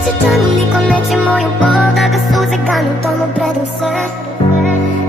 biće čanom Niko neće moju bol da ga suze kanu Tomu predam se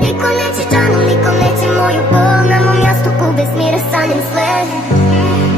Niko neće čanom, niko neće moju bol Na mom jastuku bez mira sanjem sve.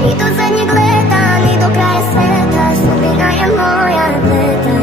Ni do zadnjeg leta, ni do kraja sveta Slavina je moja atleta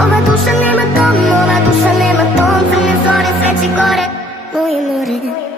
Ova duša nema dom, ova duša nema ton Crne zore, sve će gore, moje more.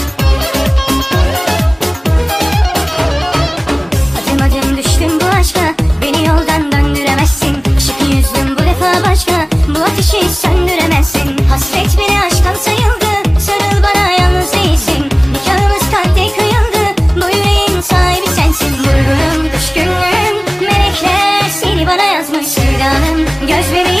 Gözleri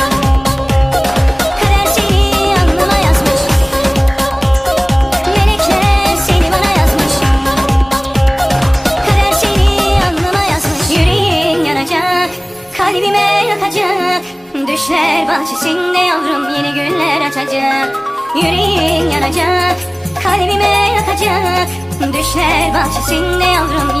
Yüreğin yanacak Kalbime yakacak. Düşler bahçesinde yavrum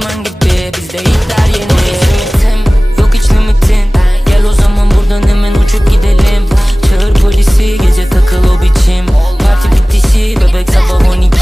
düşman gibi. Bizde ilkler yeni. Yok hiç limitim, yok hiç limitin. Gel o zaman buradan hemen uçup gidelim. Çağır polisi gece takıl o biçim. Parti bitişi bebek sabah 12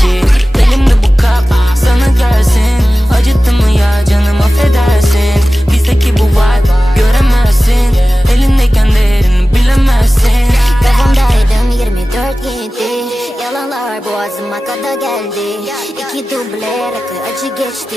Elimde bu kap sana gelsin. Acıttı mı ya canım affedersin. Bizdeki bu vibe göremezsin. Elindeyken değerini bilemezsin. Kafamdaydım 24 7 Yalanlar boğazıma kadar geldi. İki duble rakı acı geçti.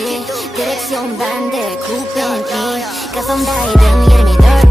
Direksiyon bende coupe Bentley. Kafamdaydım 24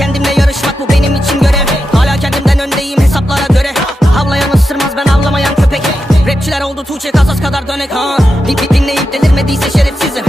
Kendimle yarışmak bu benim için görev. Hala kendimden öndeyim hesaplara göre. Havlayan ısırmaz ben avlamayan köpek. Rapçiler oldu Tuğçe kazas kadar dönek. Ha Din- din- Dinleyip delirmediyse şerefsizim.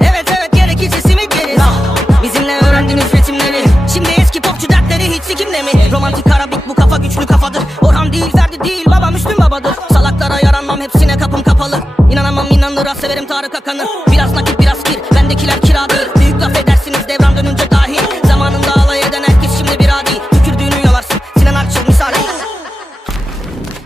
Evet evet gerekirse simit Ah, Bizimle öğrendiniz ritimleri Şimdi eski popçu dertleri hiç sikimde mi? Romantik arabik bu kafa güçlü kafadır. Orhan değil Ferdi değil baba Müslüm babadır. Salaklara yaranmam hepsine kapım kapalı. İnanamam inanırız severim Tarık Akan'ı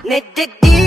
Nitty